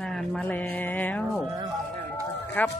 นานมาแล้ว ครับ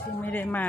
ที่ไม่ได้มา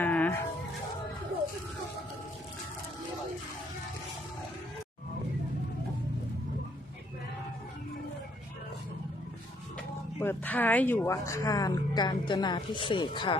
เปิดท้ายอยู่อาคารการจนาพิเศษกค่ะ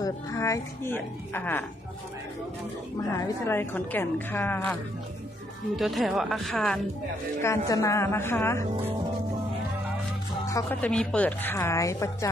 เปิดท้ายที่อ่ามหาวิทยาลัยขอนแก่นค่ะ อยู่แถวอาคารการจนานะคะ เขาก็จะมีเปิดขายประจ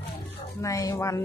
ำในวัน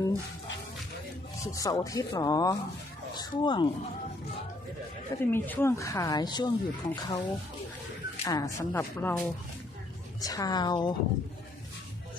ศุกร์เสาร์อาทิตย์หรอ ช่วง ก็จะมีช่วงขายช่วงหยุดของเขาอ่าสำหรับเราชาว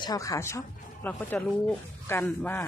ชาวขาช็อปเราก็จะรู้กันว่า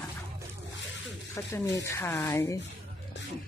เขาจะมีขาย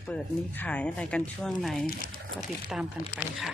เปิดมีขายอะไรกันช่วงไหน ก็ติดตามกันไปค่ะ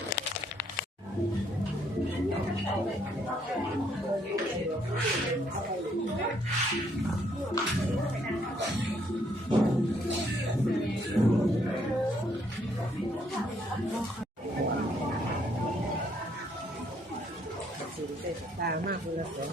ตามากเลยสอง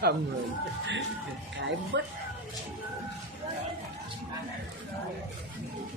ทำเลยขายเบิด เดิน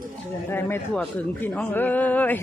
ได้ไม่ทั่วถึงพี่น้องเอ้ย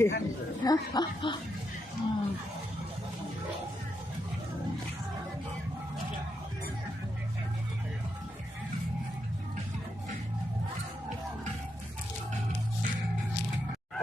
ต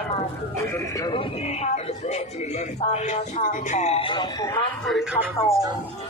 ามแนวทางของหลวงปู่มั่นปุริคโต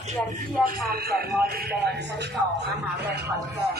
เรียนที่อาคารแก่นมอดิแดงชั้นสองมหาวิทยาลัยขอนแก่น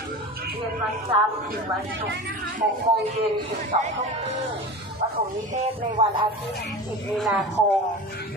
เรียนวันจันทร์ถึงวันศุกร์6โมงเย็นถึง2ทุ่มครึ่งปฐมนิเทศในวันอาทิตย์10มีนาคม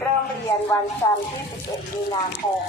เริ่มเรียนวันจันทร์ที่ 11 มีนาคม